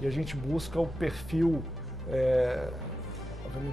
e a gente busca o perfil é,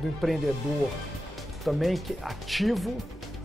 do empreendedor também que, ativo,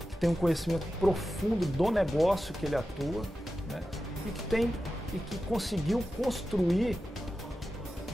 que tem um conhecimento profundo do negócio que ele atua né? e que tem e que conseguiu construir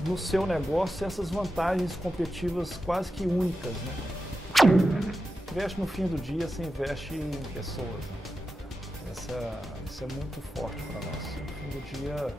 no seu negócio essas vantagens competitivas quase que únicas. Né? Investe no fim do dia, você investe em pessoas. Né? Essa, isso é muito forte para nós. No fim do dia,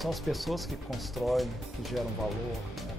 são as pessoas que constroem, que geram valor. Né?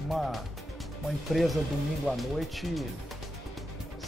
Uma, uma empresa domingo à noite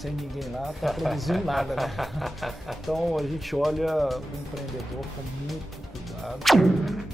sem ninguém lá, está produzindo nada, né? Então a gente olha o empreendedor com muito cuidado.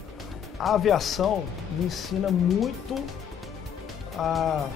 A aviação me ensina muito a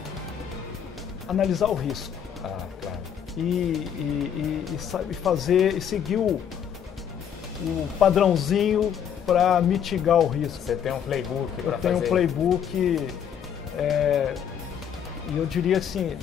analisar o risco. Ah, claro. E, e, e, e sabe fazer e seguir o, o padrãozinho para mitigar o risco. Você tem um playbook para fazer? Eu tenho um playbook é, e eu diria assim,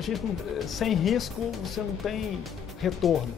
gente, sem risco você não tem retorno.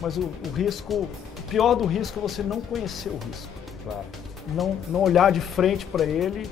Mas o, o, risco, o pior do risco é você não conhecer o risco. Claro. Não, não olhar de frente para ele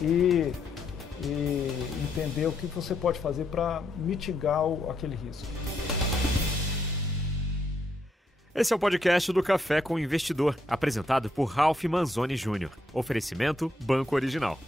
e, e, entender o que você pode fazer para mitigar o, aquele risco. Esse é o podcast do Café com o Investidor, apresentado por Ralph Manzoni Jr. Oferecimento Banco Original.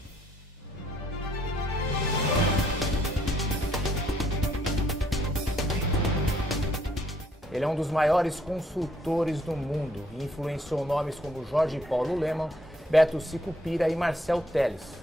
Ele é um dos maiores consultores do mundo e influenciou nomes como Jorge Paulo Leman, Beto Sicupira e Marcel Teles.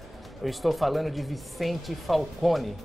Eu estou falando de Vicente Falcone,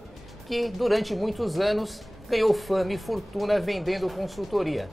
que durante muitos anos ganhou fama e fortuna vendendo consultoria.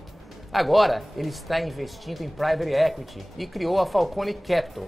Agora, ele está investindo em private equity e criou a Falcone Capital.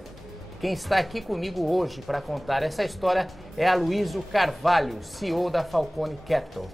Quem está aqui comigo hoje para contar essa história é Aloysio Carvalho, CEO da Falcone Capital.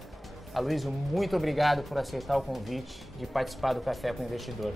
Aloysio, muito obrigado por aceitar o convite de participar do Café com o Investidor.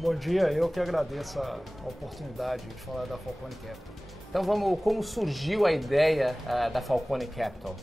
Bom dia. Eu que agradeço a oportunidade de falar da Falcone Capital. Então vamos, como surgiu a ideia uh, da Falcone Capital?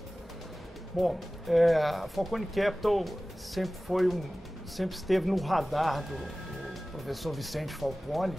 Bom, é, a Falcone Capital sempre foi um, sempre esteve no radar do, do professor Vicente Falcone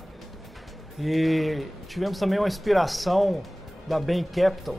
e tivemos também uma inspiração da Bain Capital,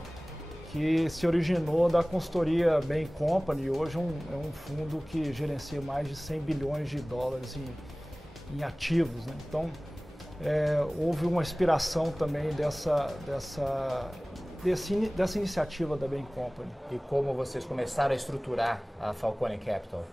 que se originou da consultoria Bain Company. Hoje é um, é um fundo que gerencia mais de 100 bilhões de dólares em, em ativos. Né? Então, é, houve uma inspiração também dessa, dessa, desse, dessa iniciativa da Bain Company. E como vocês começaram a estruturar a Falcone Capital?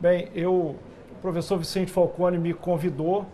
Bem, eu, o professor Vicente Falcone me convidou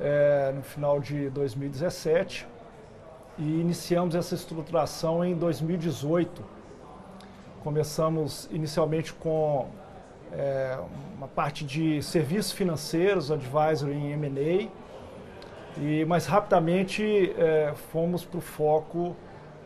é, no final de 2017 e iniciamos essa estruturação em 2018. Começamos inicialmente com é, uma parte de serviços financeiros, advisory em M&A, e mais rapidamente é, fomos para o foco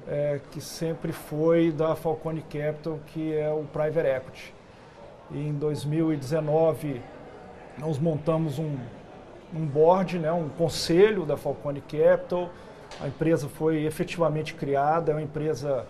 é, que sempre foi da Falcone Capital, que é o Private Equity. E em 2019 nós montamos um, um board, né, um conselho da Falcone Capital, a empresa foi efetivamente criada, é uma empresa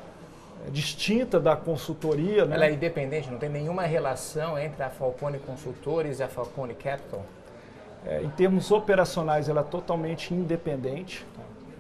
é, distinta da consultoria. Né? Ela é independente, não tem nenhuma relação entre a Falcone Consultores e a Falcone Capital? É, em termos operacionais, ela é totalmente independente.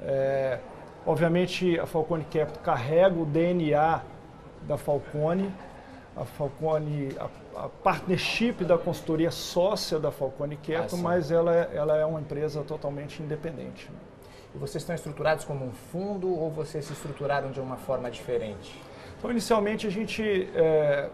É, obviamente, a Falcone Capital carrega o DNA da Falcone. A Falcone, a, a partnership da consultoria sócia da Falcone Capital, ah, mas ela, é, ela é uma empresa totalmente independente. E vocês estão estruturados como um fundo ou vocês se estruturaram de uma forma diferente? Então, inicialmente a gente é,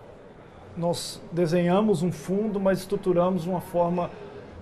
nós desenhamos um fundo, mas estruturamos uma forma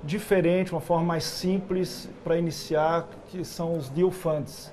diferente, uma forma mais simples para iniciar, que são os deal funds.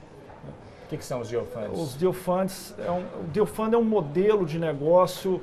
O que, que, são os deal funds? Os deal funds, é um, o deal fund é um modelo de negócio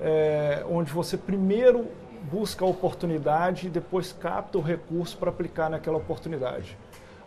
é, onde você primeiro busca a oportunidade e depois capta o recurso para aplicar naquela oportunidade.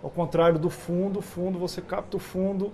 Ao contrário do fundo, fundo você capta o fundo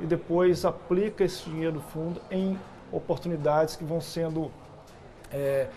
e depois aplica esse dinheiro do fundo em oportunidades que vão sendo é,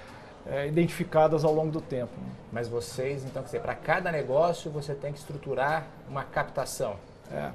é, identificadas ao longo do tempo. Mas vocês, então, para cada negócio você tem que estruturar uma captação. É.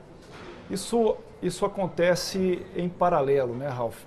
Isso, isso acontece em paralelo, né, Ralf?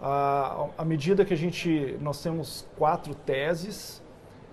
À medida que a gente, nós temos quatro teses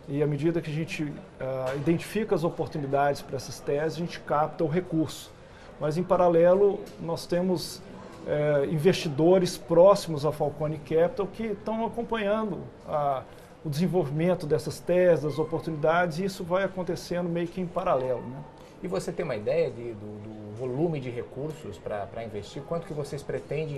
e à medida que a gente uh, identifica as oportunidades para essas teses, a gente capta o recurso. Mas em paralelo nós temos é, investidores próximos à Falcone Capital que estão acompanhando a, o desenvolvimento dessas teses, das oportunidades, e isso vai acontecendo meio que em paralelo. Né? E você tem uma ideia de, do, do volume de recursos para investir? Quanto que vocês pretendem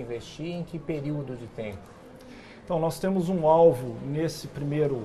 investir em que período de tempo? Então, nós temos um alvo nesse primeiro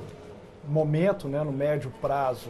momento, né, no médio prazo,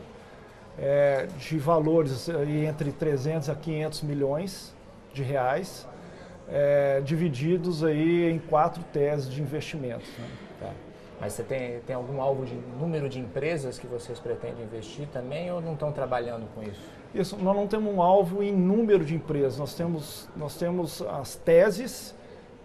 é, de valores entre 300 a 500 milhões de reais, é, divididos aí em quatro teses de investimentos. Né? Tá. Mas você tem, tem algum alvo de número de empresas que vocês pretendem investir também ou não estão trabalhando com isso? Isso, nós não temos um alvo em número de empresas, nós temos, nós temos as teses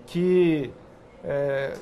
que é,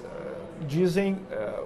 dizem é,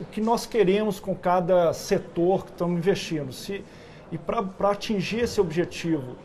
o que nós queremos com cada setor que estamos investindo. Se, e para atingir esse objetivo,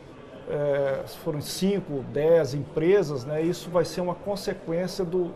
é, se forem 5, 10 empresas, né, isso vai ser uma consequência do,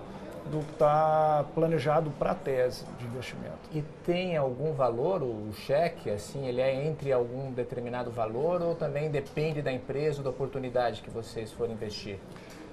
do que está planejado para a tese de investimento. E tem algum valor, o cheque, assim, ele é entre algum determinado valor ou também depende da empresa ou da oportunidade que vocês forem investir?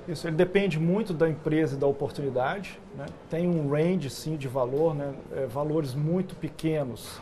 Isso, ele depende muito da empresa e da oportunidade. Né? Tem um range, sim, de valor, né? É, valores muito pequenos.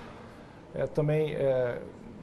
É, também é,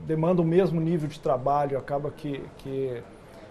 demanda o mesmo nível de trabalho, acaba que, que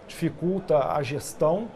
dificulta a gestão,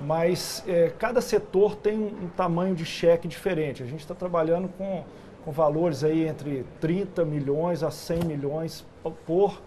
mas é, cada setor tem um, um, tamanho de cheque diferente. A gente está trabalhando com, com valores aí entre 30 milhões a 100 milhões por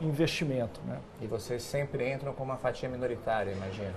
investimento. Né? E vocês sempre entram com uma fatia minoritária, imagino.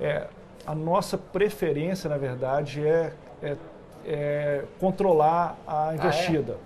É, a nossa preferência, na verdade, é, é, é controlar a investida. Ah,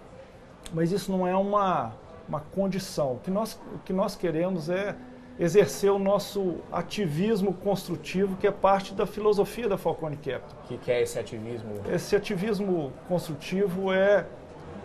é? Mas isso não é uma, uma condição. O que, nós, o que nós queremos é exercer o nosso ativismo construtivo, que é parte da filosofia da Falcone Capital. O que, que, é esse ativismo? Esse ativismo construtivo é,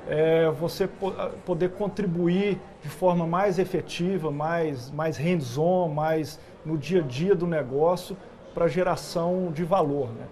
é você po poder contribuir de forma mais efetiva, mais, mais hands-on, mais no dia a dia do negócio, para geração de valor. Né?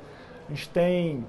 A gente tem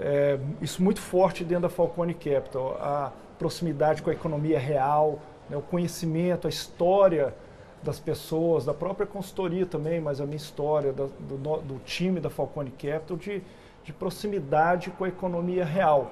é, isso muito forte dentro da Falcone Capital, a proximidade com a economia real, né, o conhecimento, a história das pessoas, da própria consultoria também, mas a minha história, do, do, do time da Falcone Capital, de, de proximidade com a economia real.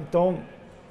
Então,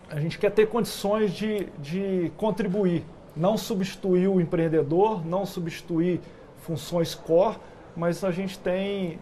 a gente quer ter condições de, de contribuir, não substituir o empreendedor, não substituir funções core, mas a gente tem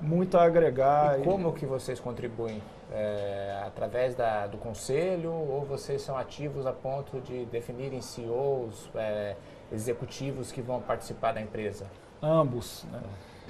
muito a agregar. E como e... que vocês contribuem? É, através da, do conselho ou vocês são ativos a ponto de definirem CEOs, é, executivos que vão participar da empresa? Ambos. Né?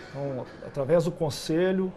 Então, através do conselho,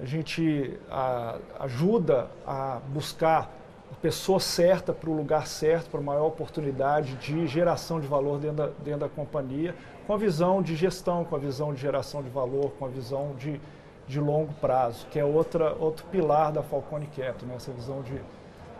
a gente a, ajuda a buscar a pessoa certa para o lugar certo, para a maior oportunidade de geração de valor dentro da, dentro da companhia, com a visão de gestão, com a visão de geração de valor, com a visão de, de longo prazo, que é outra, outro pilar da Falcone Capital, né? essa visão de,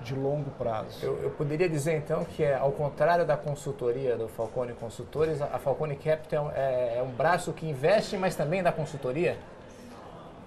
de longo prazo. Eu, eu, poderia dizer então que, é, ao contrário da consultoria do Falcone Consultores, a Falcone Capital é, é um braço que investe, mas também dá consultoria?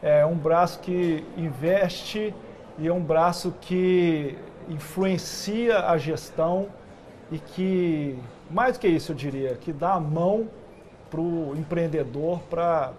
É um braço que investe e é um braço que influencia a gestão e que, mais do que isso eu diria, que dá a mão para o empreendedor para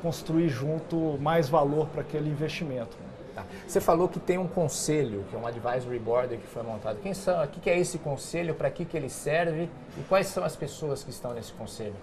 construir junto mais valor para aquele investimento. Tá. Você falou que tem um conselho, que é um advisory board que foi montado. Quem são? O que é esse conselho? Para que, que ele serve? E quais são as pessoas que estão nesse conselho?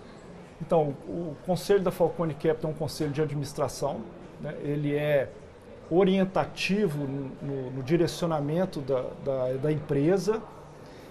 Então, o conselho da Falcone Capital é um conselho de administração. Né? Ele é orientativo no, no direcionamento da, da, da, empresa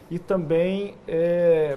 e também é,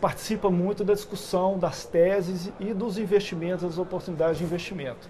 participa muito da discussão das teses e dos investimentos, das oportunidades de investimento.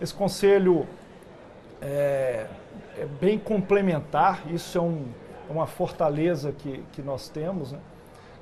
Esse conselho é, é bem complementar, isso é um, é uma fortaleza que, que nós temos. Né?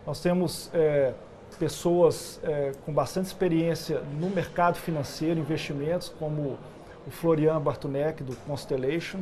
Nós temos é, pessoas é, com bastante experiência no mercado financeiro, investimentos, como o Florian Bartunek, do Constellation.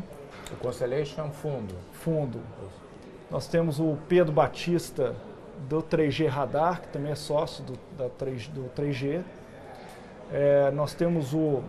O Constellation Fundo. Fundo. Nós temos o Pedro Batista, do 3G Radar, que também é sócio do, da 3, do 3G. É, nós temos o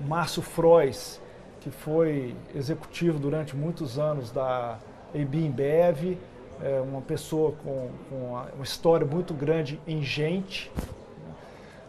Márcio Frois, que foi executivo durante muitos anos da AB InBev. é uma pessoa com, com uma história muito grande em gente.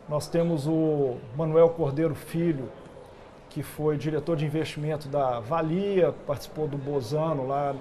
Nós temos o Manuel Cordeiro Filho, que foi diretor de investimento da Valia, participou do Bozano lá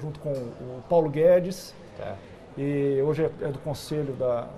junto com o Paulo Guedes. Tá. E hoje é, é do conselho da,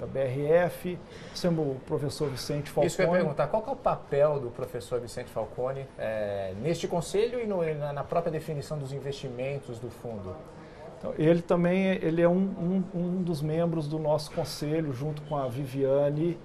da, BRF, sendo o professor Vicente Falcone. Isso que eu ia perguntar, qual é o papel do professor Vicente Falcone é, neste conselho e no, na própria definição dos investimentos do fundo? Então, ele também ele é um, um, um, dos membros do nosso conselho, junto com a Viviane,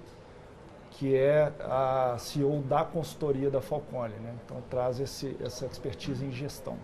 que é a CEO da consultoria da Falcone. Né? Então, traz esse, essa expertise em gestão.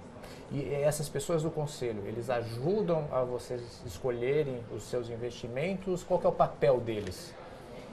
E essas pessoas do conselho, eles ajudam a vocês escolherem os seus investimentos? Qual é o papel deles?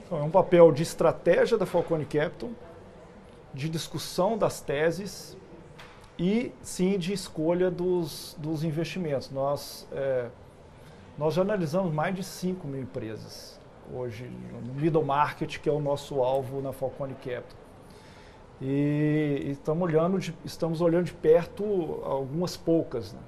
Então, é um papel de estratégia da Falcone Capital, de discussão das teses e sim de escolha dos, dos investimentos. Nós, é, nós já analisamos mais de 5 mil empresas hoje no middle market, que é o nosso alvo na Falcone Capital. E, e estamos, olhando de, estamos olhando de perto algumas poucas né,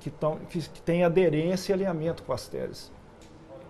que, tão, que, que têm aderência e alinhamento com as teses.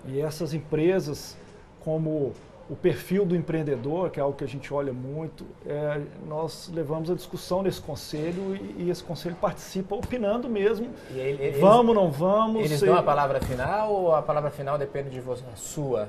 E essas empresas, como o perfil do empreendedor, que é algo que a gente olha muito, é, nós levamos a discussão nesse conselho e, e esse conselho participa opinando mesmo. Ele, vamos, não vamos. Eles dão a palavra final ou a palavra final depende de você, sua?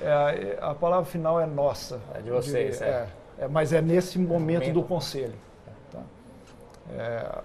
É, a palavra final é nossa. É de vocês, de, é. é. Mas é nesse momento, momento. do conselho. Tá? É,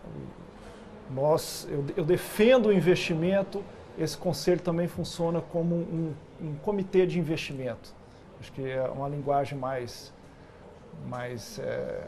nós, eu, eu defendo o investimento, esse conselho também funciona como um, um comitê de investimento Acho que é uma linguagem mais, mais é,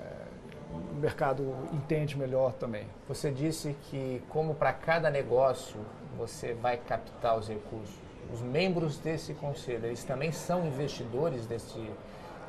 o mercado entende melhor também. Você disse que como para cada negócio você vai captar os recursos, os membros desse conselho, eles também são investidores desse,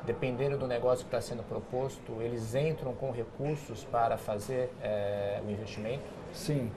dependendo do negócio que está sendo proposto, eles entram com recursos para fazer é, o investimento? Sim,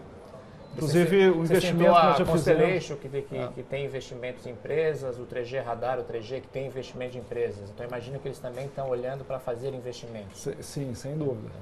Inclusive, o investimento que nós já Constellation, que, que, ah. que, tem investimentos em empresas, o 3G Radar, o 3G, que tem investimento em empresas. Então, imagino que eles também estão olhando para fazer investimentos. Sim, sem dúvida.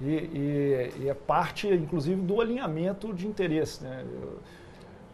E, e, e, é parte, inclusive, do alinhamento de interesse. Né?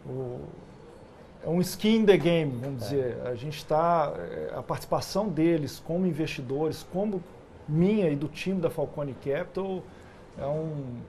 O, é um skin in the game, vamos dizer. A gente está, é, a participação deles como investidores, como minha e do time da Falcone Capital, é um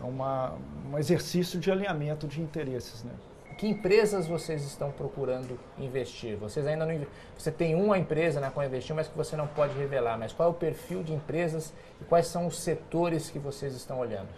é uma, um exercício de alinhamento de interesses. Né? Que empresas vocês estão procurando investir? Vocês ainda não Você tem uma empresa na qual investir, mas que você não pode revelar. Mas qual é o perfil de empresas e quais são os setores que vocês estão olhando?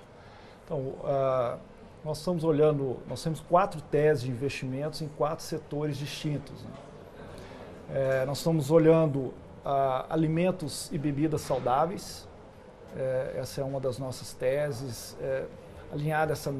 Então, uh, nós estamos olhando, nós temos quatro teses de investimentos em quatro setores distintos. Né? É, nós estamos olhando uh, alimentos e bebidas saudáveis, é, essa é uma das nossas teses, é, alinhada a essa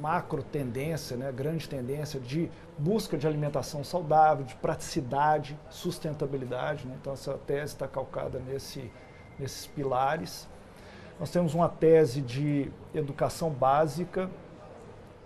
macro tendência, né, grande tendência de busca de alimentação saudável, de praticidade, sustentabilidade. Né? Então, essa tese está calcada nesse, nesses pilares. Nós temos uma tese de educação básica.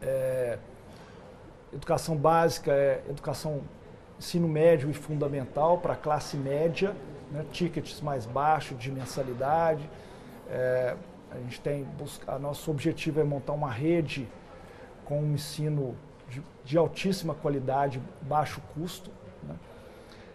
É, educação básica é educação ensino médio e fundamental para a classe média, né, tickets mais baixos de mensalidade. É, a gente tem buscar, nosso objetivo é montar uma rede com um ensino de, de altíssima qualidade, baixo custo. Né?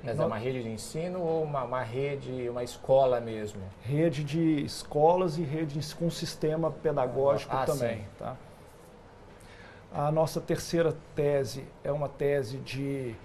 Mas é uma rede de ensino ou uma, uma, rede, uma escola mesmo? Rede de escolas e rede com sistema pedagógico ah, também. Sim. Tá? A nossa terceira tese é uma tese de.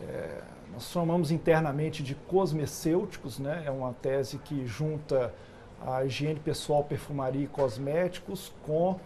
É, nós chamamos internamente de cosmecêuticos, né? é uma tese que junta a higiene pessoal, perfumaria e cosméticos com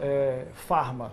é, farma.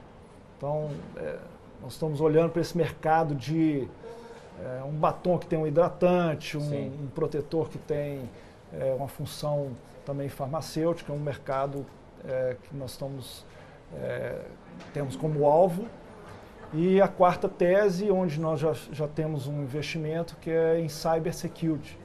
Então, é, nós estamos olhando para esse mercado de é, um batom que tem um hidratante, um, um protetor que tem é, uma função também farmacêutica, um mercado é, que nós estamos, é, temos como alvo. E a quarta tese, onde nós já, já temos um investimento, que é em cybersecurity.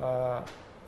Ah,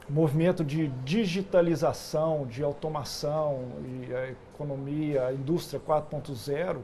movimento de digitalização, de automação e a economia, a indústria 4.0,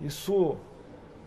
isso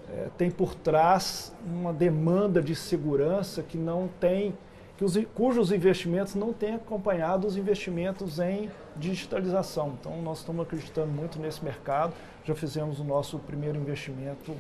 é, tem por trás uma demanda de segurança que não tem os, cujos investimentos não têm acompanhado os investimentos em digitalização. Então, nós estamos acreditando muito nesse mercado, já fizemos o nosso primeiro investimento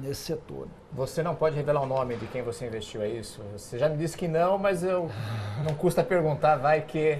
nesse setor. Você não pode revelar o nome de quem você investiu, é isso? Você já me disse que não, mas eu não custa perguntar, vai que...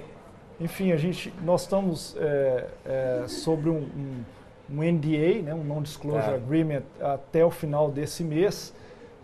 Enfim, a gente, nós estamos é, é, sobre um, um, um, NDA, né, um Non-Disclosure é. Agreement, até o final desse mês,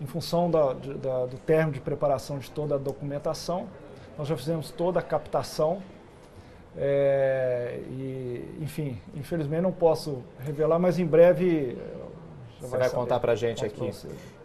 em função da, da, do termo de preparação de toda a documentação. Nós já fizemos toda a captação. É, e, enfim, infelizmente não posso revelar, mas em breve você vai, vai contar para a gente aqui.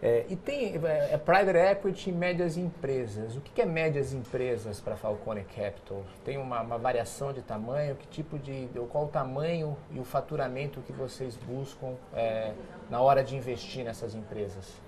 É, e tem é, é, private equity e médias empresas. O que é médias empresas para Falcone Capital? Tem uma, uma, variação de tamanho? Que tipo de, qual o tamanho e o faturamento que vocês buscam é, na hora de investir nessas empresas?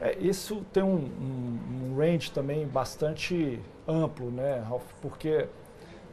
É, isso tem um, um, um, range também bastante amplo, né, Ralf? Porque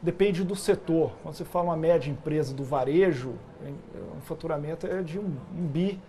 depende do setor. Quando você fala uma média empresa do varejo, o faturamento é de um, um bi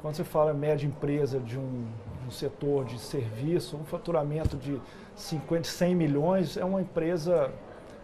quando você fala média empresa de um, um setor de serviço, um faturamento de 50, 100 milhões é uma empresa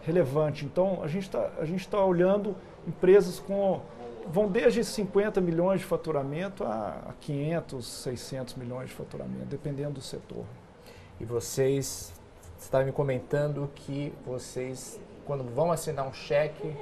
relevante. Então, a gente está tá olhando empresas com vão desde 50 milhões de faturamento a 500, 600 milhões de faturamento, dependendo do setor. E vocês estavam me comentando que vocês, quando vão assinar um cheque,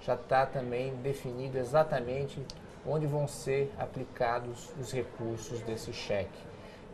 já está também definido exatamente onde vão ser aplicados os recursos desse cheque.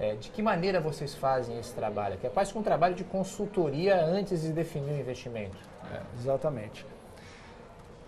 É, de que maneira vocês fazem esse trabalho? Que é quase um trabalho de consultoria antes de definir o investimento. É, exatamente.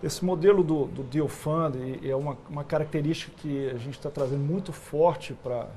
Esse modelo do, do Deal Fund é uma, uma característica que a gente está trazendo muito forte para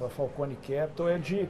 a Falcone Capital, é de,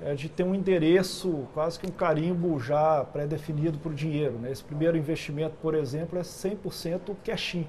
é de ter um endereço, quase que um carimbo já pré-definido para o dinheiro. Né? Esse primeiro investimento, por exemplo, é 100% cash-in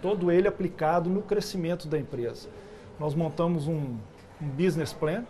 todo ele aplicado no crescimento da empresa. Nós montamos um, um business plan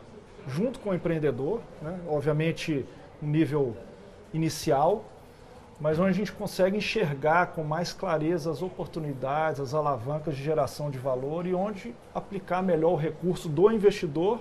junto com o empreendedor, né? obviamente um nível inicial, mas onde a gente consegue enxergar com mais clareza as oportunidades, as alavancas de geração de valor e onde aplicar melhor o recurso do investidor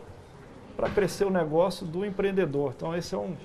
para crescer o negócio do empreendedor. Então esse é um,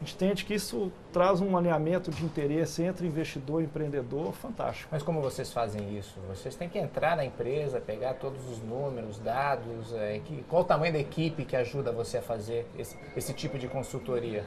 a gente entende que isso traz um alinhamento de interesse entre investidor e empreendedor fantástico. Mas como vocês fazem isso? Vocês têm que entrar na empresa, pegar todos os números, dados, é, que, qual o tamanho da equipe que ajuda você a fazer esse, esse tipo de consultoria?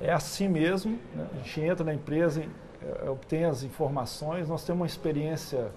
É assim mesmo, né? a gente entra na empresa, é, obtém as informações, nós temos uma experiência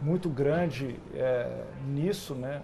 muito grande é, nisso, né?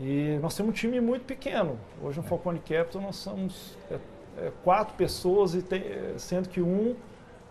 E nós temos um time muito pequeno. Hoje no Falcone Capital nós somos é, é, quatro pessoas, e tem, sendo que um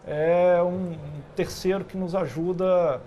é um terceiro que nos ajuda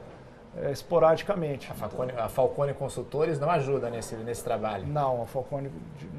é, esporadicamente. A Falcone, a Falcone, Consultores não ajuda nesse, nesse trabalho? Não, a Falcone,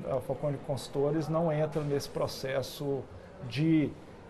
a Falcone Consultores não entra nesse processo de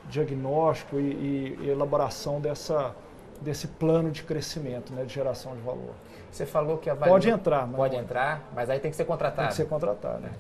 diagnóstico e, e elaboração dessa, desse plano de crescimento, né, de geração de valor. Você falou que avaliou... Pode entrar. Pode entrar, mas aí tem que ser contratado. Tem que ser contratado, né?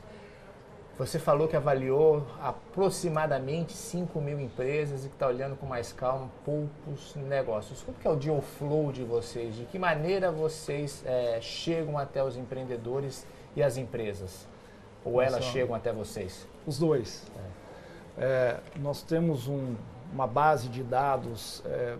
Você falou que avaliou aproximadamente 5 mil empresas e que está olhando com mais calma poucos negócios. Como que é o deal flow de vocês? De que maneira vocês é, chegam até os empreendedores e as empresas? Ou elas chegam até vocês? Os dois. É. É, nós temos um, uma base de dados é,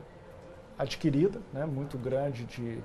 adquirida, né, muito grande de,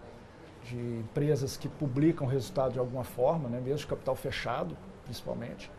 de empresas que publicam resultado de alguma forma, né, mesmo de capital fechado, principalmente.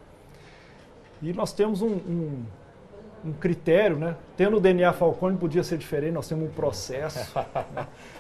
E nós temos um, um, um critério, né? Tendo o DNA Falcone podia ser diferente, nós temos um processo.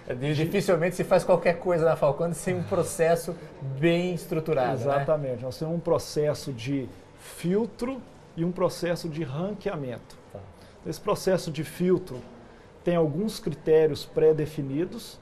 né? Dificilmente se faz qualquer coisa na Falcone sem um processo bem estruturado. Né? Exatamente. Né? Nós temos um processo de filtro e um processo de ranqueamento. Tá. Esse processo de filtro tem alguns critérios pré-definidos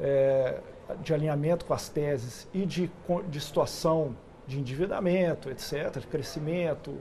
é, de alinhamento com as teses e de, de situação de endividamento, etc., de crescimento,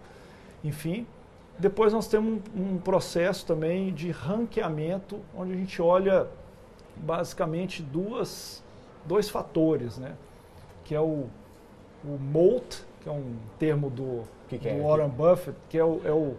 enfim, depois nós temos um, um processo também de ranqueamento, onde a gente olha basicamente duas, dois fatores, né? que é o, o MOLT, que é um termo do, que que é? do Warren Buffett, que é o, é o,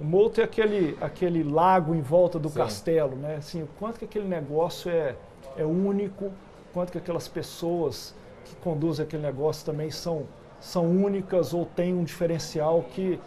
o é aquele, aquele lago em volta do Sim. castelo, né? Assim, o quanto que aquele negócio é, é único, quanto que aquelas pessoas que conduzem aquele negócio também são, são únicas ou têm um diferencial que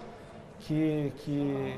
que, que,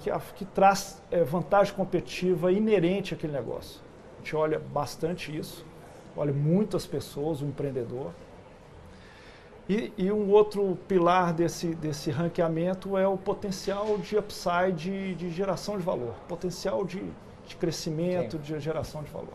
que, que, que traz é, vantagem competitiva inerente àquele negócio. A gente olha bastante isso, olha muitas pessoas, o empreendedor. E, e, um outro pilar desse, desse ranqueamento é o potencial de upside de, de geração de valor, potencial de, de crescimento, Sim. de geração de valor.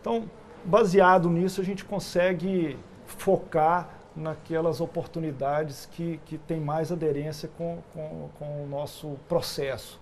Então, baseado nisso, a gente consegue focar naquelas oportunidades que, que têm mais aderência com, com, com o nosso processo.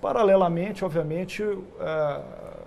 Paralelamente, obviamente, uh,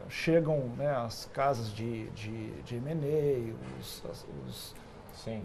chegam né, as casas de, de, de M&A, os, os,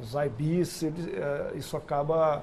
os IBs, eles, uh, isso acaba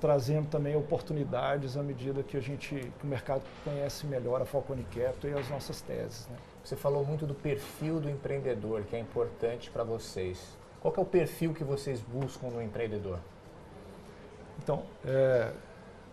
trazendo também oportunidades à medida que a gente, que o mercado conhece melhor a Falcone Capital e as nossas teses. Né? Você falou muito do perfil do empreendedor, que é importante para vocês. Qual é o perfil que vocês buscam no empreendedor? Então, é,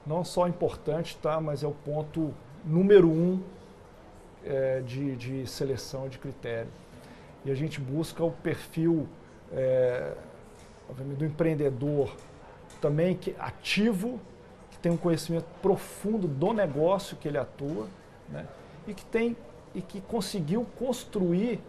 não só importante, tá, mas é o ponto número um é, de, de seleção de critério. E a gente busca o perfil é, do empreendedor também que ativo, que tem um conhecimento profundo do negócio que ele atua, né, e que tem e que conseguiu construir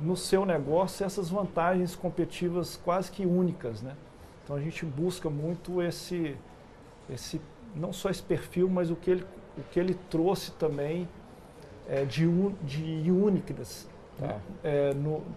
no seu negócio essas vantagens competitivas quase que únicas, né? Então a gente busca muito esse, esse não só esse perfil, mas o que ele, o que ele trouxe também é, de, de únicas né? é,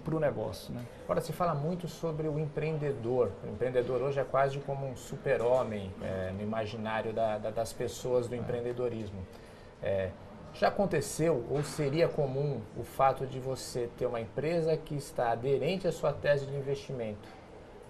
para o negócio. Né? Agora se fala muito sobre o empreendedor. O empreendedor hoje é quase como um super-homem é, no imaginário da, da, das pessoas do é. empreendedorismo. É, já aconteceu ou seria comum o fato de você ter uma empresa que está aderente à sua tese de investimento,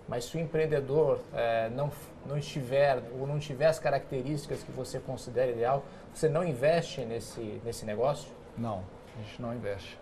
mas se o empreendedor é, não, não estiver ou não tiver as características que você considera ideal, você não investe nesse, nesse negócio? Não, a gente não investe.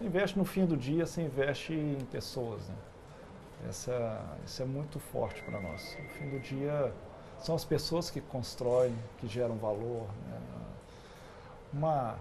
Você investe no fim do dia, você investe em pessoas. Né? Essa, isso é muito forte para nós. No fim do dia, são as pessoas que constroem, que geram valor. Né? uma,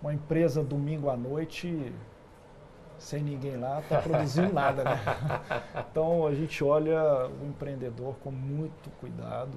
uma empresa domingo à noite sem ninguém lá, está produzindo nada, né? Então a gente olha o empreendedor com muito cuidado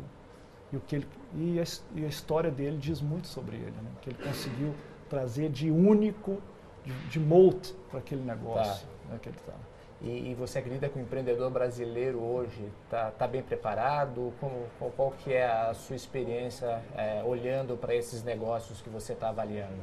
e o que ele e a, e a história dele diz muito sobre ele, né? Que ele conseguiu trazer de único, de, de mold para aquele negócio tá. né, que ele está. E, e, você acredita que o empreendedor brasileiro hoje está tá bem preparado? Como, qual, qual, que é a sua experiência é, olhando para esses negócios que você está avaliando?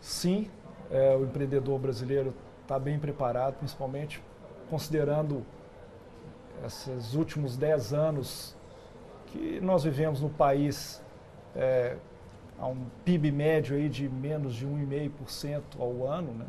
Sim, é, o empreendedor brasileiro está bem preparado, principalmente considerando esses últimos 10 anos que nós vivemos no país é, a um PIB médio aí de menos de 1,5% ao ano, né?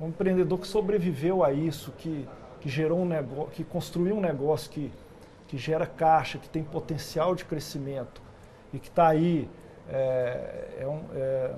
um empreendedor que sobreviveu a isso, que, que gerou um negócio, que construiu um negócio que, que gera caixa, que tem potencial de crescimento e que está aí, é, é um, é,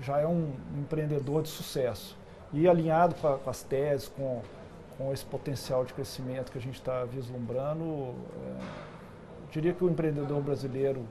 já é um empreendedor de sucesso. E alinhado com, a, com as teses, com, com esse potencial de crescimento que a gente está vislumbrando, é, diria que o empreendedor brasileiro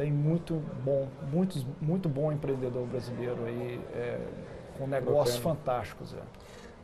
tem muito bom, muitos, muito bom empreendedor brasileiro aí. É, com negócios Bacana. fantásticos. É.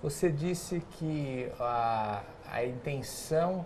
Você disse que a, a intenção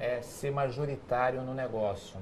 é ser majoritário no negócio.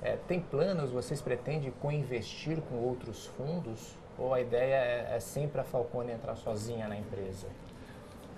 É, tem planos, vocês pretendem co-investir com outros fundos? Ou a ideia é, é, sempre a Falcone entrar sozinha na empresa?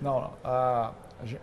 Não, a,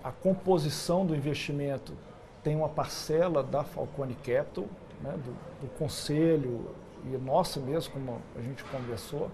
a composição do investimento tem uma parcela da Falcone Capital, né, do, do conselho e nossa mesmo, como a gente conversou,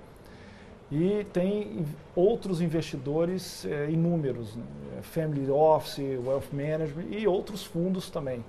e tem outros investidores é, inúmeros, né? Family Office, Wealth Management e outros fundos também.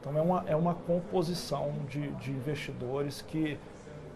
Então é uma, é uma composição de, de investidores que,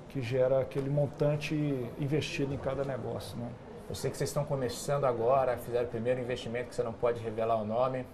que gera aquele montante investido em cada negócio. Né? Eu sei que vocês estão começando agora, fizeram o primeiro investimento que você não pode revelar o nome,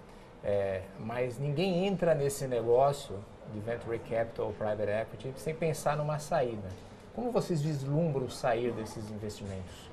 é, mas ninguém entra nesse negócio de Venture Capital ou Private Equity sem pensar numa saída. Como vocês vislumbram sair desses investimentos?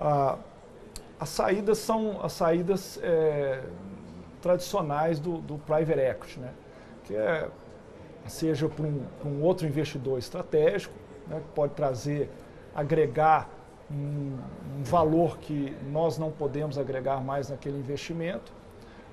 Ah, as saídas são as saídas é, tradicionais do, do private equity, né? que é seja para um, um, outro investidor estratégico, né? que pode trazer, agregar um, um, valor que nós não podemos agregar mais naquele investimento,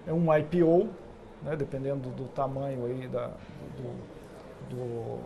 é um IPO, né, dependendo do, tamanho aí da, do, do,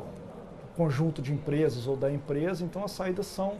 conjunto de empresas ou da empresa. Então as saídas são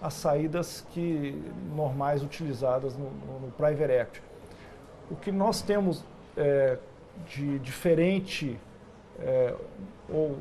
as saídas que normais utilizadas no, no, no Private Equity. O que nós temos é, de diferente é, ou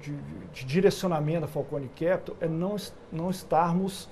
de, de, direcionamento da Falcone Capital é não, não estarmos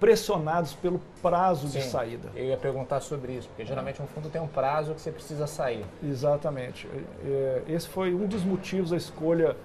pressionados pelo prazo Sim, de saída. Eu ia perguntar sobre isso, porque geralmente um fundo tem um prazo que você precisa sair. Exatamente. É, esse foi um dos motivos da escolha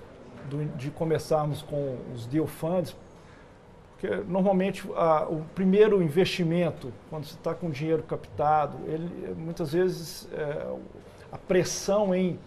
de começarmos com os deal funds, porque normalmente a, o primeiro investimento, quando você está com dinheiro captado, ele muitas vezes é, a pressão em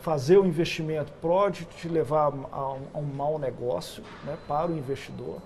fazer o investimento pode te levar a um, a um mau negócio né, para o investidor,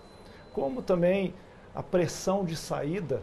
como também a pressão de saída,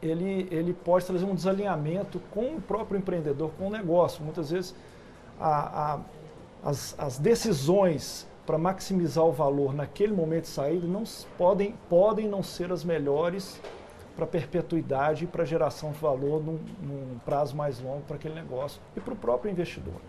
ele, ele pode trazer um desalinhamento com o próprio empreendedor, com o negócio. Muitas vezes a, a, as, as decisões para maximizar o valor naquele momento de saída não podem, podem não ser as melhores para perpetuidade e para geração de valor num, num prazo mais longo para aquele negócio e para o próprio investidor.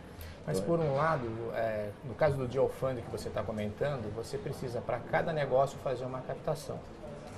Mas por um lado, é, no caso do Deal Fund que você está comentando, você precisa para cada negócio fazer uma captação.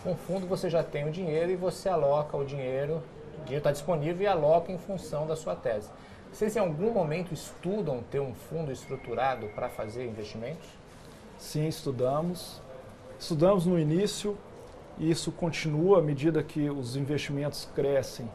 Com fundo você já tem o dinheiro e você aloca o dinheiro, o dinheiro está disponível e aloca em função da sua tese. Vocês em algum momento estudam ter um fundo estruturado para fazer investimentos? Sim, estudamos. Estudamos no início e isso continua à medida que os investimentos crescem.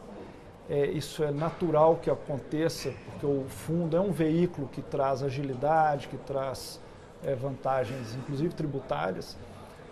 É, isso é natural que aconteça, porque o fundo é um veículo que traz agilidade, que traz é, vantagens, inclusive tributárias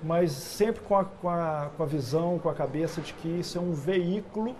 mas sempre com a, com, a, com a visão, com a cabeça de que isso é um veículo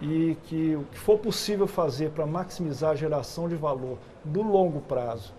e que o que for possível fazer para maximizar a geração de valor no longo prazo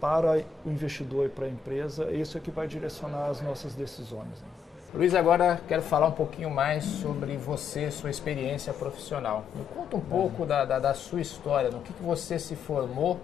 para o investidor e para a empresa, isso é que vai direcionar as nossas decisões. Né? Luiz, agora quero falar um pouquinho mais sobre você, sua experiência profissional. Me conta um pouco da, da, da sua história, no que, que você se formou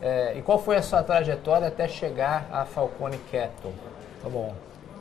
é, e qual foi a sua trajetória até chegar à Falcone Capital? Tá bom.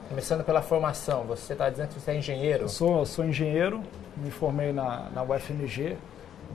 Começando pela formação, você está dizendo que você é engenheiro? Eu sou, sou engenheiro, me formei na, na UFMG,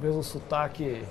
mesmo sotaque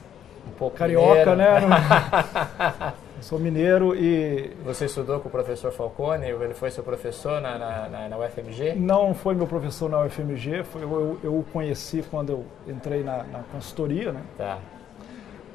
um pouco carioca, mineiro. né? sou mineiro e. Você estudou com o professor Falcone? Ele foi seu professor na, na, na UFMG? Não foi meu professor na UFMG, foi, eu, eu o conheci quando eu entrei na, na consultoria, né? Tá.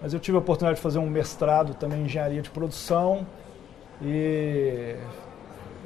Mas eu tive a oportunidade de fazer um mestrado também em engenharia de produção e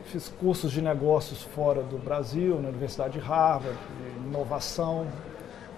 fiz cursos de negócios fora do Brasil, na Universidade de Harvard, de inovação.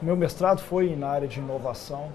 O meu mestrado foi na área de inovação.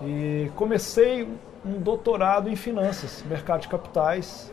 E comecei um doutorado em finanças, mercado de capitais,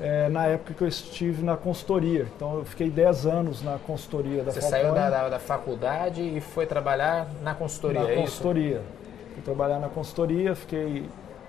é, na época que eu estive na consultoria. Então eu fiquei 10 anos na consultoria da Você Falcone. saiu da, da, da, faculdade e foi trabalhar na consultoria, na é consultoria. Isso? Fui trabalhar na consultoria, fiquei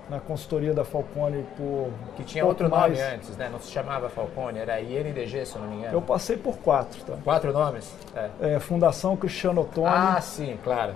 na consultoria da Falcone por. Que tinha outro nome antes, né? Não se chamava Falcone, era INDG, se eu não me engano. Eu passei por quatro, tá? Quatro nomes? É. é Fundação Cristiano Ottoni. Ah, sim, claro.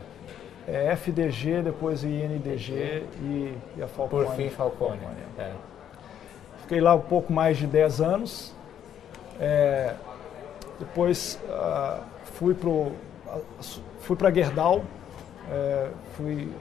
É FDG, depois INDG e, e, a Falcone. Por fim, Falcone. Falcone. É. Fiquei lá um pouco mais de 10 anos. É, depois uh, fui para fui para Gerdau, é, fui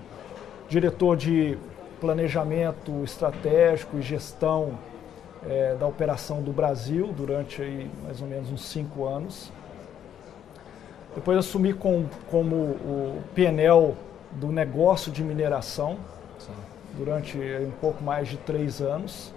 diretor de planejamento estratégico e gestão é, da operação do Brasil durante aí, mais ou menos uns cinco anos. Depois assumi com, como o PNL do negócio de mineração durante um pouco mais de três anos.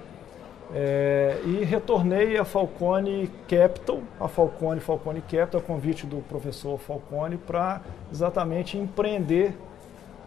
É, e retornei a Falcone Capital, a Falcone Falcone Capital, a convite do professor Falcone, para exatamente empreender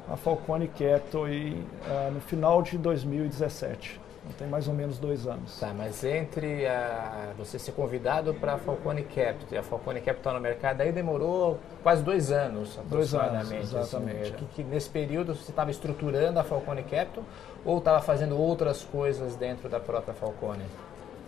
a Falcone Capital e, uh, no final de 2017. Então, tem mais ou menos dois anos. Tá, mas entre a, você ser convidado para a Falcone Capital e a Falcone Capital no mercado, aí demorou quase dois anos aproximadamente. Dois anos, exatamente. Assim, que, que, nesse período você estava estruturando a Falcone Capital ou estava fazendo outras coisas dentro da própria Falcone?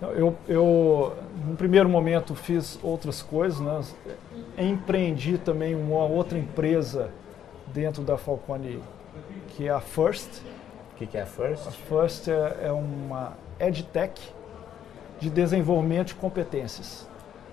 Eu, eu, no primeiro momento, fiz outras coisas, né? empreendi também uma outra empresa dentro da Falcone, que é a First. O que, que, é a First? A First é, é uma EdTech de desenvolvimento de competências.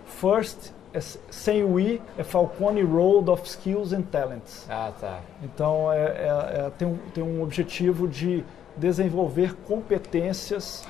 First é, sem o I, é Falcone Road of Skills and Talents. Ah, tá. Então, é, é, é, tem, um, tem um objetivo de desenvolver competências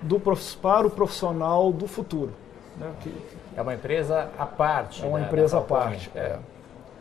do, para o profissional do futuro. Né? Que, é uma empresa à parte. É uma empresa à parte. É.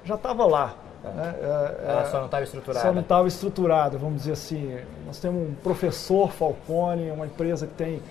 Já estava lá. Tá. Né? É, Ela só não estava estruturada. Só não estava estruturada, vamos dizer assim. Nós temos um professor Falcone, uma empresa que tem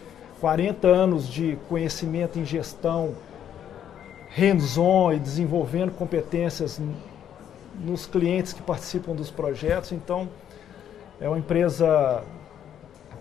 40 anos de conhecimento em gestão hands-on e desenvolvendo competências nos clientes que participam dos projetos. Então, é uma empresa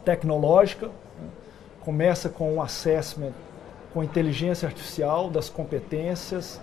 tecnológica, começa com um assessment com inteligência artificial das competências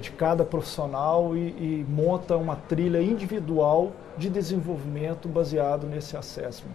de cada profissional e, e, monta uma trilha individual de desenvolvimento baseado nesse assessment.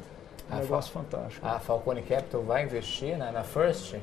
Um a negócio Fal fantástico. A Falcone Capital vai investir na, na First?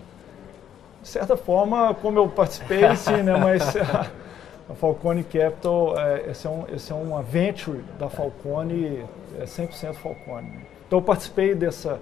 De certa forma, como eu participei, sim, né, mas a, a Falcone Capital, é, esse, é um, esse é uma venture da Falcone, é 100% Falcone. Então eu participei dessa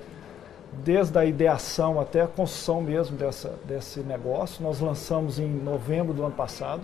desde a ideação até a construção mesmo dessa, desse negócio. Nós lançamos em novembro do ano passado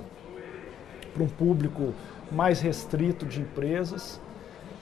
para um público mais restrito de empresas.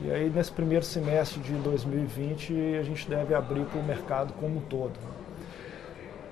E aí, nesse primeiro semestre de 2020, a gente deve abrir para o mercado como um todo.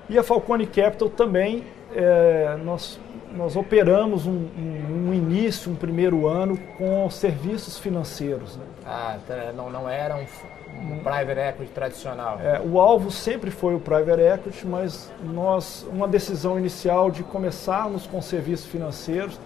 E a Falcone Capital também, é, nós, nós operamos um, um, um, início, um primeiro ano com serviços financeiros. Né? Ah, tá, não, não era um, um private equity tradicional. É, o alvo sempre foi o private equity, mas nós uma decisão inicial de começarmos com serviços financeiros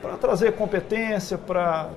para trazer competência, para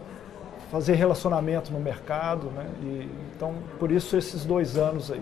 fazer relacionamento no mercado, né? E, então por isso esses dois anos aí.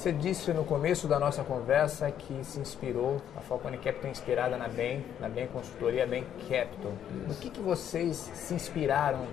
Você disse no começo da nossa conversa que se inspirou, a Falcone Capital é inspirada na BEM, na BEM Consultoria, BEM Capital. No que, que vocês se inspiraram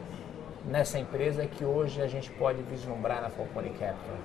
nessa empresa que hoje a gente pode vislumbrar na Falcone Capital?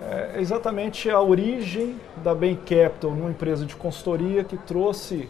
É exatamente a origem da Bain Capital, uma empresa de consultoria que trouxe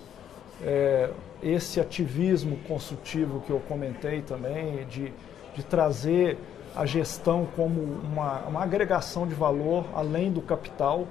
é, esse ativismo consultivo que eu comentei também, de, de trazer a gestão como uma, uma agregação de valor além do capital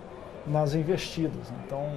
nas investidas. Então,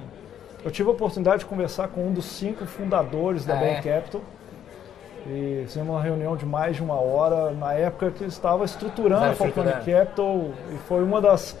eu tive a oportunidade de conversar com um dos cinco fundadores da ah, Bain é? Capital, e fizemos uma reunião de mais de uma hora, na época que estava estruturando a Falcone Capital, e foi uma das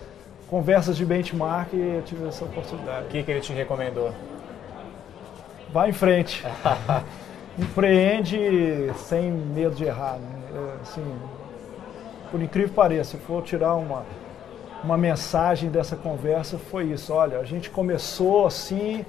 conversas de benchmark e eu tive essa oportunidade. O que, que ele te recomendou? Vai em frente. Empreende sem medo de errar. Né? É, assim, por incrível que pareça, se for tirar uma, uma mensagem dessa conversa, foi isso. Olha, a gente começou assim,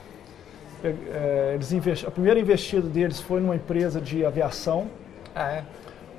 é, eles investi a primeira investida deles foi numa empresa de aviação. Ah, é?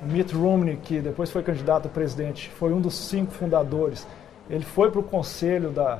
O Mitt Romney, que depois foi candidato a presidente, foi um dos cinco fundadores. Ele foi para o conselho da,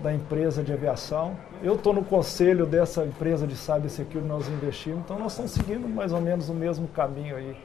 da empresa de aviação. Eu estou no conselho dessa empresa de cybersecurity que nós investimos. Então nós estamos seguindo mais ou menos o mesmo caminho aí,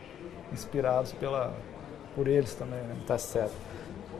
inspirados pela, por eles também. Né? Tá certo.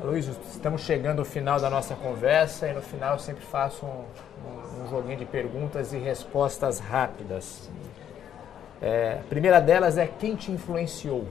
Luiz, estamos chegando ao final da nossa conversa e no final eu sempre faço um, um joguinho de perguntas e respostas rápidas. É, a primeira delas é quem te influenciou?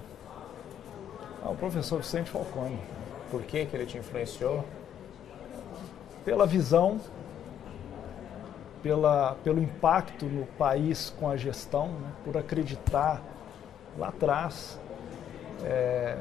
Ah, o professor Vicente Falcone. Por que, que ele te influenciou? Pela visão, pela, pelo impacto no país com a gestão, né? por acreditar lá atrás é,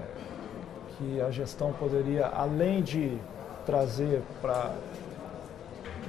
que a gestão poderia, além de trazer para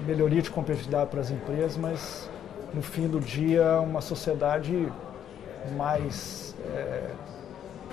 melhoria de competitividade para as empresas, mas no fim do dia uma sociedade mais, é,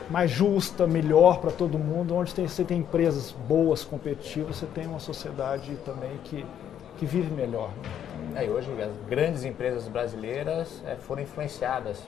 mais justa, melhor para todo mundo, onde tem, você tem empresas boas, competitivas, você tem uma sociedade também que, que vive melhor. É, e hoje as grandes empresas brasileiras é, foram influenciadas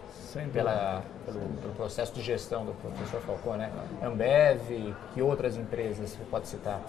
pela, pelo, pelo, processo de gestão do professor Falcão, né? Ambev, que outras empresas você pode citar?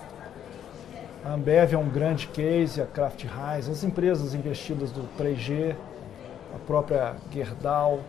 A Ambev é um grande case, a Kraft Heinz, as empresas investidas do 3G, a própria Gerdau,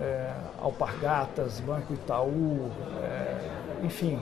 é, Alpargatas, Banco Itaú, é, enfim,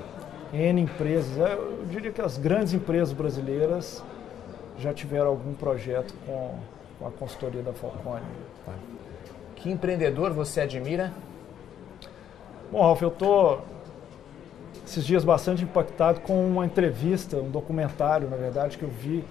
N empresas. É, eu diria que as grandes empresas brasileiras já tiveram algum projeto com, com a consultoria da Falcone. Tá. Que empreendedor você admira? Bom, Ralf, eu estou esses dias bastante impactado com uma entrevista, um documentário, na verdade, que eu vi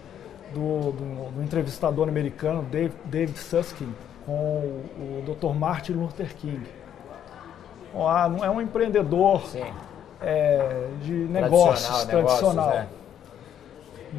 do, do, do entrevistador americano Dave, David Susskind com o, o Dr. Martin Luther King. Ah, não é um empreendedor é, de negócios tradicional, negócios, é.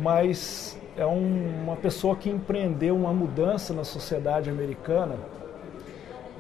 mas é um, uma pessoa que empreendeu uma mudança na sociedade americana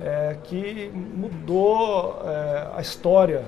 é, que mudou é, a história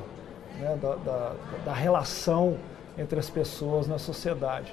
né, da, da, da, relação entre as pessoas na sociedade.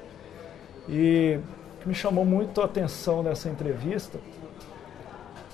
E o que me chamou muito a atenção nessa entrevista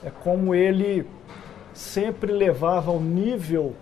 é como ele sempre levava ao nível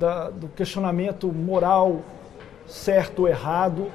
da, do questionamento moral certo ou errado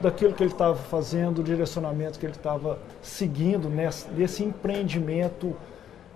daquilo que ele estava fazendo, o direcionamento que ele estava seguindo nesse, nesse empreendimento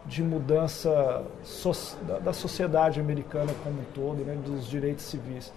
de mudança so, da, da, sociedade americana como um todo, né, dos direitos civis.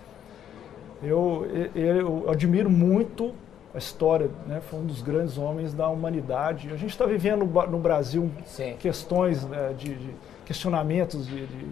Eu, eu, eu admiro muito a história, né, foi um dos grandes homens da humanidade. A gente está vivendo no Brasil Sim. questões né, de, de, questionamentos de, de,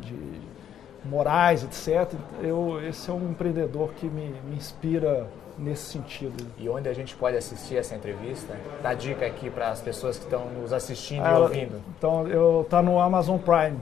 de, morais, etc. Eu, esse é um empreendedor que me, me inspira nesse sentido. E onde a gente pode assistir essa entrevista? Dá dica aqui para as pessoas que estão nos assistindo ah, e ouvindo. Então, eu tá no Amazon Prime.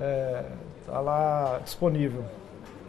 É, tá lá disponível.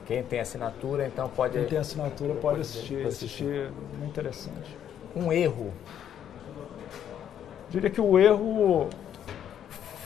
Quem tem assinatura, então pode. Quem tem assinatura pode, pode assistir. Assistir. assistir. Muito interessante. Um erro. Diria que o erro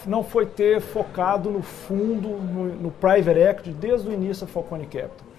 não foi ter focado no fundo, no, no private equity, desde o início da Falcone Capital.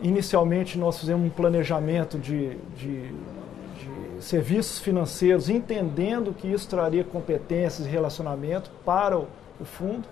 Inicialmente, nós fizemos um planejamento de, de, de serviços financeiros, entendendo que isso traria competências e relacionamento para o, o fundo,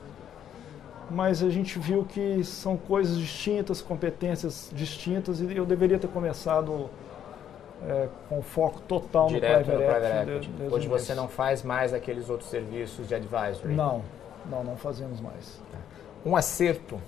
mas a gente viu que são coisas distintas, competências distintas, e eu deveria ter começado é, com foco total Direto no private, no private equity. Hoje você não faz mais aqueles outros serviços de advisory? Não, não, não fazemos mais. Tá. Um acerto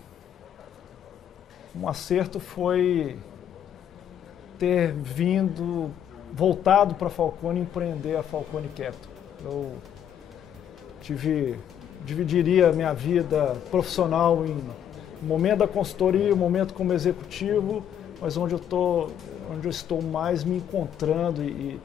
um acerto foi ter vindo, voltado para a Falcone empreender a Falcone Capital. Eu tive, dividiria minha vida profissional em momento da consultoria, momento como executivo, mas onde eu, tô, onde eu estou mais me encontrando e,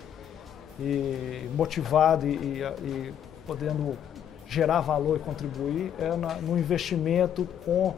e motivado e, e, e podendo gerar valor e contribuir é na, no investimento com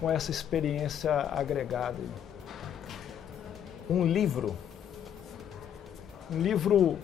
com essa experiência agregada. Um livro? Um livro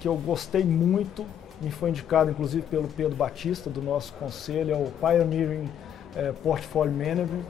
que eu gostei muito, me foi indicado inclusive pelo Pedro Batista, do nosso conselho, é o Pioneering eh, Portfolio Management,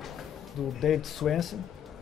do David Swenson,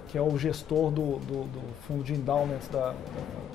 que é o gestor do, do, do fundo de endowment da,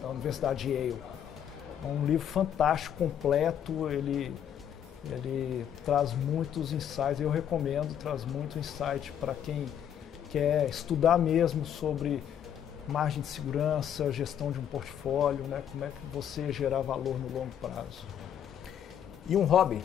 da Universidade de Yale. É um livro fantástico, completo, ele ele traz muitos insights, eu recomendo, traz muito insight para quem quer estudar mesmo sobre margem de segurança, gestão de um portfólio, né? como é que você gerar valor no longo prazo. E um hobby?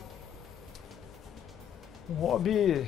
Um hobby,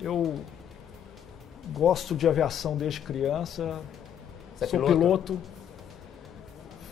eu gosto de aviação desde criança, Você é sou piloto? piloto,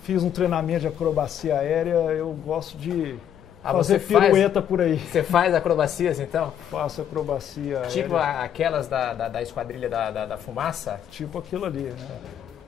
fiz um treinamento de acrobacia aérea, eu gosto de ah, fazer pirueta faz, por aí. Você faz acrobacias então? Faço acrobacia. Tipo aérea. aquelas da, da, da esquadrilha da, da, da, fumaça? Tipo aquilo ali, né?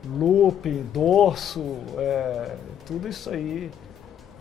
Looping, dorso, é, tudo isso aí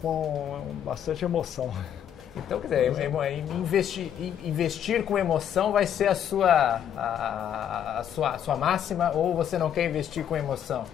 com bastante emoção. Então, quer dizer, investir, investir com emoção vai ser a sua, a, a, sua, a sua máxima ou você não quer investir com emoção?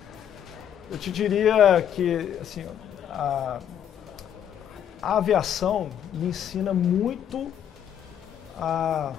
Eu te diria que, assim, a, a aviação me ensina muito a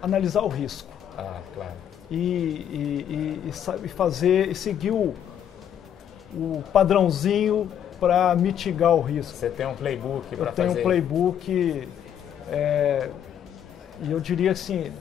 analisar o risco. Ah, claro. E, e, e, e fazer e seguir o, o padrãozinho para mitigar o risco. Você tem um playbook para fazer? Eu tenho um playbook é, e eu diria assim,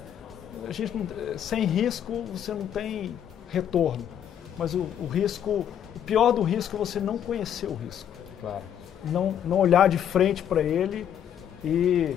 a gente não, sem risco você não tem retorno, mas o, o risco, o pior do risco é você não conhecer o risco. Claro não, não olhar de frente para ele e,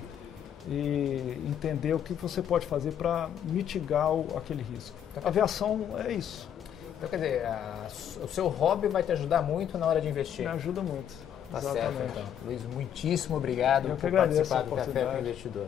e, entender o que você pode fazer para mitigar o, aquele risco. Então, a aviação é isso. Então, quer dizer, a, o seu hobby vai te ajudar muito na hora de investir. Me ajuda muito. Tá Exatamente. certo, então. Luiz, muitíssimo obrigado Eu por participar do Café para o Investidor.